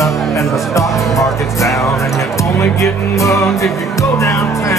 up and the stock market's down, and you're only getting mugged if you go downtown.